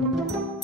Música